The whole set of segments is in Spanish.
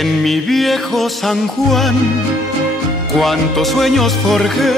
En mi viejo San Juan, cuántos sueños forjé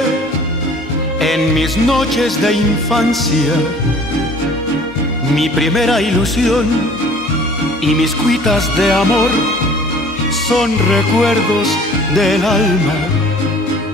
en mis noches de infancia. Mi primera ilusión y mis cuitas de amor son recuerdos del alma.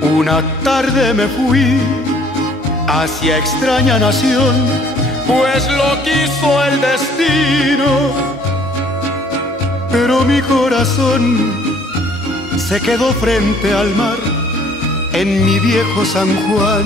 Una tarde me fui hacia extraña nación, pues lo quiso el destino. Mi corazón se quedó frente al mar en mi viejo San Juan.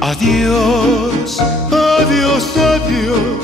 Adiós, adiós, adiós,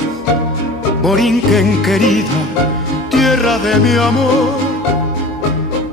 Borinquen querida, tierra de mi amor.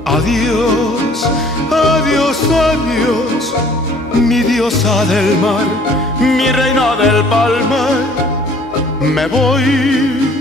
Adiós, adiós, adiós, mi diosa del mar, mi reina del palmar. Me voy,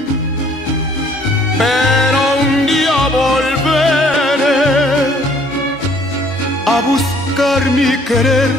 buscar mi querer,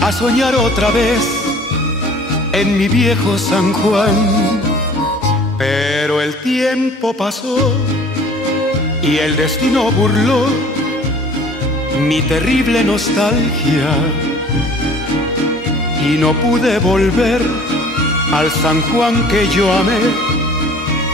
a soñar otra vez en mi viejo San Juan. Pero el tiempo pasó y el destino burló mi terrible nostalgia y no pude volver al San Juan que yo amé,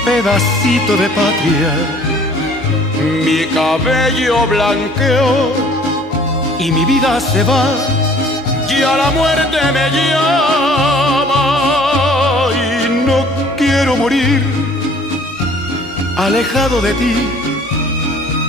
pedacito de patria. Mi cabello blanqueó y mi vida se va, ya la muerte me llama y no quiero morir alejado de ti,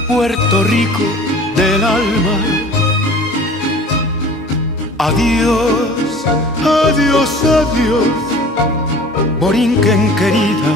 Puerto Rico del alma. Adiós, adiós, adiós, Borinquen querida,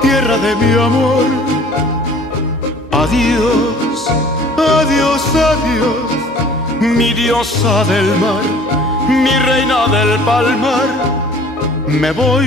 tierra de mi amor. Adiós, adiós, adiós, mi diosa del mar, mi reina del palmar. Me voy,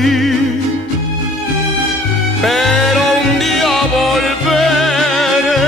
pero un día volveré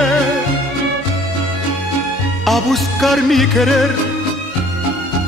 a buscar mi querer,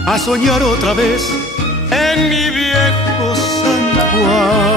a soñar otra vez en mi viejo San Juan.